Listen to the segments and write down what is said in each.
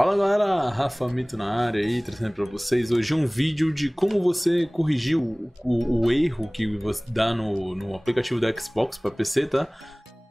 Fala galera, Rafa Mito na área aí, trazendo para vocês hoje um vídeo de como você corrigir o, o, o erro que você dá no, no aplicativo da Xbox para PC, tá?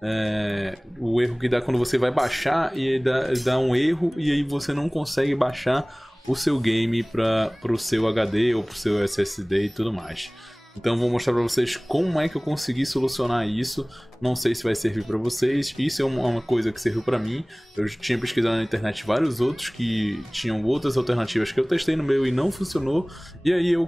É, o erro que dá quando você vai baixar e dá, dá um erro e aí você não consegue baixar o seu game para o seu HD ou para o seu SSD e tudo mais. Então vou mostrar para vocês como é que eu consegui solucionar isso. Não sei se vai servir para vocês. Isso é uma coisa que serviu para mim. Eu tinha pesquisado na internet vários outros que tinham outras alternativas que eu testei no meu e não funcionou. E aí eu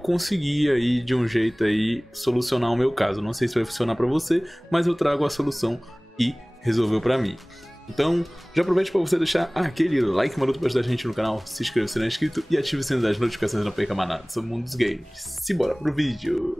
consegui aí de um jeito aí solucionar o meu caso. Não sei se vai funcionar para você, mas eu trago a solução e resolveu para mim. Então, já aproveite para você deixar aquele like maroto para ajudar a gente no canal, se inscreva se não é inscrito e ative o sininho das notificações não perca mais nada sobre o mundo dos games. Simbora pro vídeo!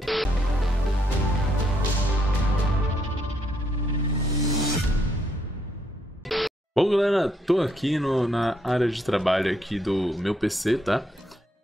Bom galera, tô aqui no, na área de trabalho aqui do meu PC, tá?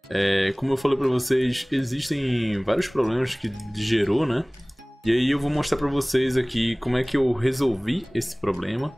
É, como eu falei pra vocês, existem vários problemas que gerou, né? E aí eu vou mostrar pra vocês aqui como é que eu resolvi esse problema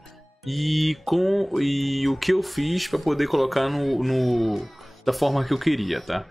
e com e o que eu fiz para poder colocar no, no, da forma que eu queria, tá?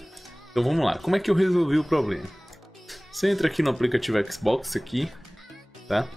Então vamos lá, como é que eu resolvi o problema? Você entra aqui no aplicativo Xbox aqui, tá?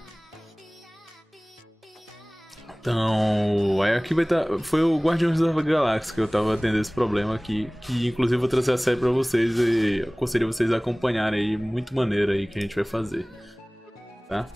Então, aí aqui vai estar. Tá, foi o Guardiões da Galáxia que eu tava tendo esse problema aqui. Que inclusive eu vou trazer a série pra vocês e aconselho vocês a acompanharem aí. Muito maneiro aí que a gente vai fazer. Tá?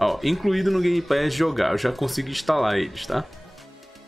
Ó, incluído no Game Pass jogar, eu já consegui instalar eles, tá?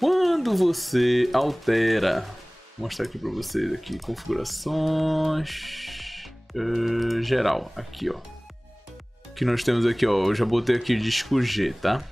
Quando você altera, vou mostrar aqui para vocês aqui, configurações, uh, geral, aqui ó. Que nós temos aqui ó, eu já botei aqui disco G, tá?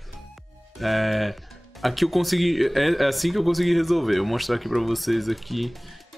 É, aqui eu consegui, é, é assim que eu consegui resolver, vou mostrar aqui para vocês aqui.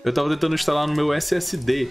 Eu tava tentando instalar no meu SSD,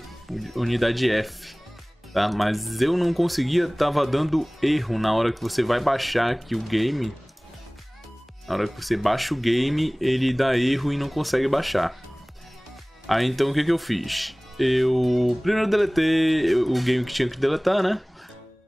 unidade F tá? Mas eu não conseguia, tava dando erro na hora que você vai baixar aqui o game. Na hora que você baixa o game, ele dá erro e não consegue baixar. Aí então o que, que eu fiz? Eu primeiro deletei o game que tinha que deletar, né?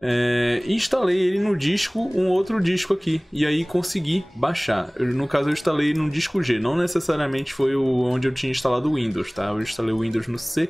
É, instalei ele no disco, um outro disco aqui, e aí consegui baixar. Eu, no caso eu instalei no disco G, não necessariamente foi o, onde eu tinha instalado o Windows, tá? Eu instalei o Windows no C,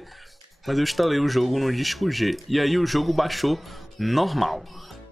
mas eu instalei o jogo no disco G. E aí o jogo baixou normal.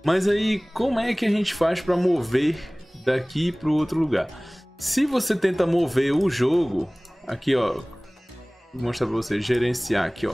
Mas aí, como é que a gente faz para mover daqui para o outro lugar? Se você tenta mover o jogo, aqui ó, vou mostrar para vocês, gerenciar aqui ó,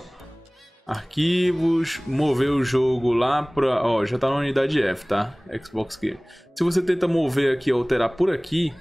arquivos, mover o jogo lá para, ó, já está na unidade F, tá? Xbox Game. Se você tenta mover aqui, alterar por aqui,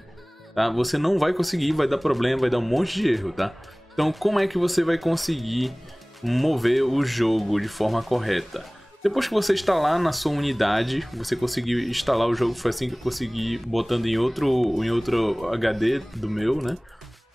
tá? Você não vai conseguir, vai dar problema, vai dar um monte de erro, tá? Então, como é que você vai conseguir mover o jogo de forma correta. Depois que você instalar na sua unidade, você conseguiu instalar o jogo, foi assim que eu consegui botando em outro, em outro HD do meu, né?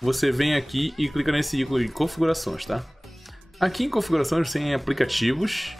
Você vem aqui e clica nesse ícone de configurações, tá? Aqui em configurações você tem aplicativos,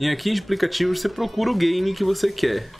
e aqui em aplicativos você procura o game que você quer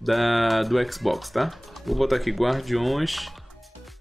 da, do Xbox, tá? Vou botar aqui Guardiões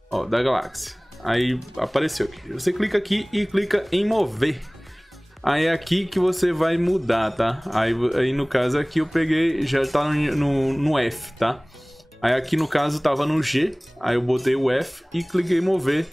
ó, da Galáxia. Aí apareceu aqui. Você clica aqui e clica em mover. Aí é aqui que você vai mudar, tá? Aí, aí no caso aqui eu peguei, já tá no, no, no F, tá? Aí aqui no caso tava no G, aí eu botei o F e cliquei em mover.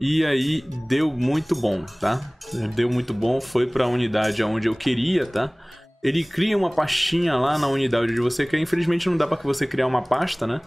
E aí deu muito bom, tá? Deu muito bom, foi para a unidade onde eu queria, tá? Ele cria uma pastinha lá na unidade onde você quer. Infelizmente não dá para você criar uma pasta, né?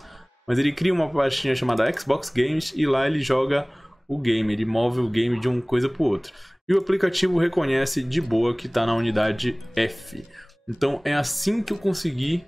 Mas ele cria uma pastinha chamada Xbox Games e lá ele joga o game, ele move o game de uma coisa para outra e o aplicativo reconhece de boa que está na unidade F. Então é assim que eu consegui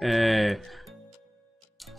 é,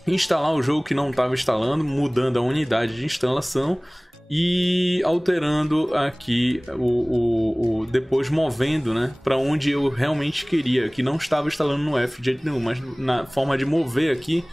instalar o jogo que não estava instalando, mudando a unidade de instalação e alterando aqui o, o, o depois movendo, né, para onde eu realmente queria, que não estava instalando no F de jeito nenhum, mas na forma de mover aqui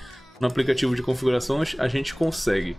no aplicativo de configurações a gente consegue.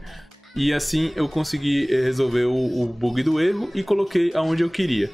E assim eu consegui eh, resolver o, o bug do erro e coloquei aonde eu queria.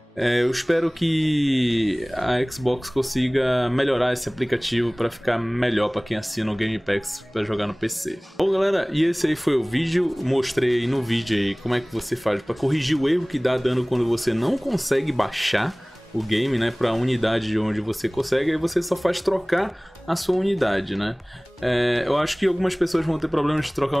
É, eu espero que a Xbox consiga melhorar esse aplicativo para ficar melhor para quem assina o Game Pass para jogar no PC. Bom galera, e esse aí foi o vídeo, mostrei no vídeo aí como é que você faz para corrigir o erro que dá dano quando você não consegue baixar o game, né, para a unidade de onde você consegue, aí você só faz trocar a sua unidade, né? É, eu acho que algumas pessoas vão ter problemas de trocar a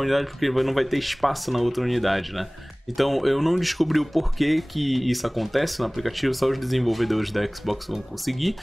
unidade porque não vai ter espaço na outra unidade, né? Então eu não descobri o porquê que isso acontece no aplicativo, só os desenvolvedores da Xbox vão conseguir.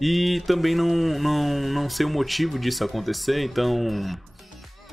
E também não, não, não sei o motivo disso acontecer, então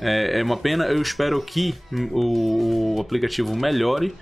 é, é uma pena. Eu espero que o, o aplicativo melhore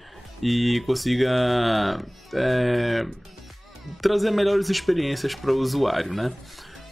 e consiga é, trazer melhores experiências para o usuário, né?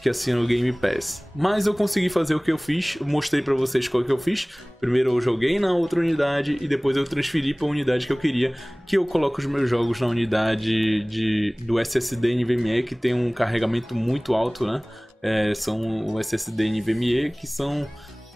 Que assina o Game Pass. Mas eu consegui fazer o que eu fiz, mostrei para vocês qual que eu fiz. Primeiro eu joguei na outra unidade e depois eu transferi para a unidade que eu queria, que eu coloco os meus jogos na unidade de, do SSD NVMe, que tem um carregamento muito alto, né? É, são o SSD NVMe, que são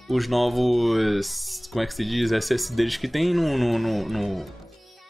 os novos, como é que se diz, SSDs que tem no, no, no, no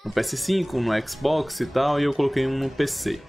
no PS5, no Xbox e tal, e eu coloquei um no PC.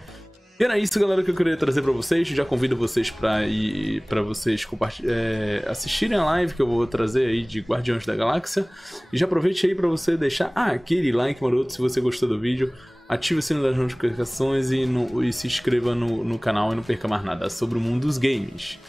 E era isso, galera, que eu queria trazer para vocês. Já convido vocês para ir para vocês é, assistirem a live que eu vou trazer aí de Guardiões da Galáxia. E já aproveite aí para você deixar ah, aquele like maroto se você gostou do vídeo. Ative o sino das notificações e, no, e se inscreva no, no canal e não perca mais nada sobre o mundo dos games.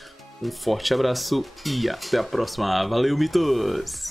Um forte abraço e até a próxima. Valeu, mitos!